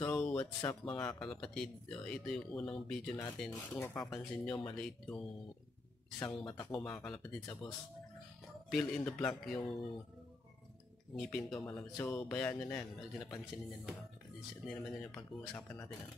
So, what's up mga kalapatid? Uh, ito yung unang video natin. Kung mapapansin nyo, maliit yung isang mata ko mga kalapatid. Tapos, fill in the blank yung ngipin ko malamit. So, bayaan nyo na yan. Huwag nyo napansin yan mga kalapatid. So, hindi naman yun yung pag-uusapan natin. Ano.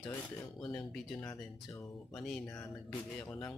So, ito yung unang video natin. So, kanina, nagbigay ako ng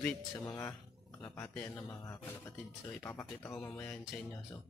greet sa mga kalapati ng mga kalapatid. So, ipapakita ko mamaya yun sa inyo. So,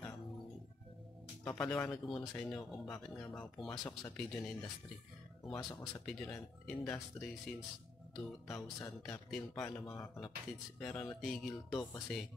um, papaliwanag ko muna sa inyo kung bakit nga ba ako pumasok sa pigeon industry. Pumasok ako sa pigeon industry since 2013 pa ng mga kalapatids. Pero natigil to kasi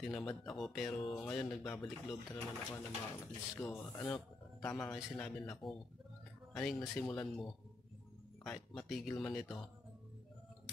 tinamad ako pero ngayon nagbabalik loob na naman ako ng mga kalapatids ko. Ano, tama nga yung sinabi na kung ano yung nasimulan mo kahit matigil man ito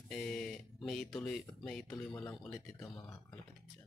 eh may ituloy may ituloy mo lang ulit ito mga kalapatids ano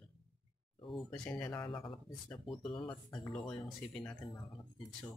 So, pasensya na kayo mga kalapatids na puto lang at nagloko yung CP natin mga kalapatids. So,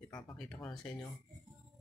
ipapakita ko na sa inyo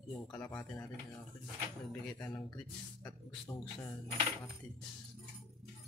yung kalapati natin mga kalapatids. Nagbigay tayo ng grits at gustong gusto ng mga.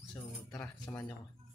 So, tara, samahan nyo ko.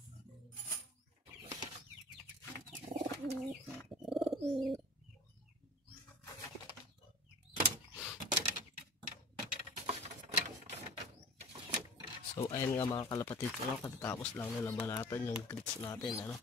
So ayan nga mga kalapatids ano, katatapos lang nila banatan yung grits natin ano.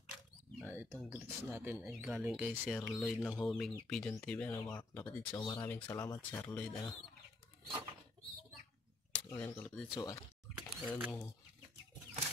Uh, itong grits natin ay galing kay Sir Lloyd ng Homing Pigeon TV ano mga kalapatids. So maraming salamat Sir Lloyd ano. Ayan kalapatids so ano yung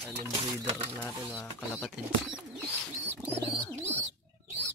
alim breeder natin mga kalapatids. Uh,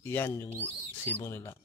yan yung sibong nila.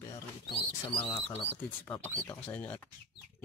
Pero itong isa mga kalapatids papakita ko sa inyo at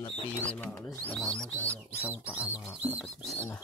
napilay mga kalapatids namamaga yung isang paa mga kalapatids ano.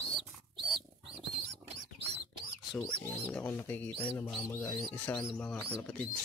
So ayan kung nakikita namamaga yung isa ng mga kalapatids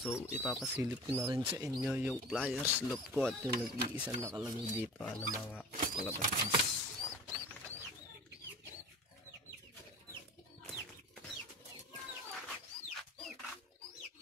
so ipapasilip ko na rin sa inyo yung pliers loop ko at yung nag-iisa nakalagay dito ano mga kalapatids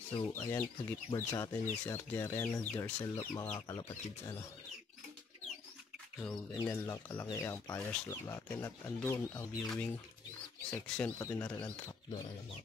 So, ayan, pag-gift bird sa atin yung Sir Jerry ng Jersey Loop mga kalapatids, ano. So, ganyan lang kalaki ang fire slope natin at andun ang viewing section, pati na rin ang trapdoor, ano mga.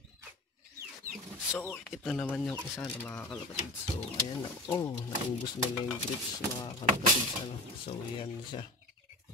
So, ito naman yung isa na mga kalapatids. So, ayan na. Oh, naubos nila yung grips mga kalapatids, ano. So, yan siya.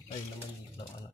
Ay, naman yung ano.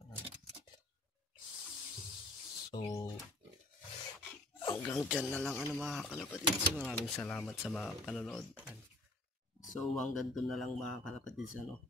So, hanggang dyan na lang ano mga kalapatids maraming salamat sa mga panonood. So hanggang doon na lang mga kalapatids ano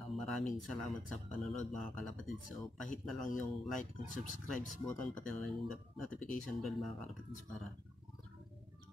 uh, maraming salamat sa panonood mga kalapatids so pahit na lang yung like and subscribe button pati na lang yung notification bell mga kalapatids para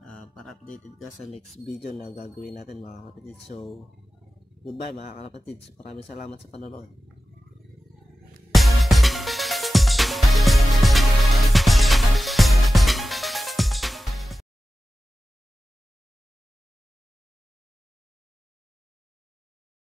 uh, para updated ka sa next video na gagawin natin mga kalapatids so goodbye mga kalapatids maraming salamat sa panonood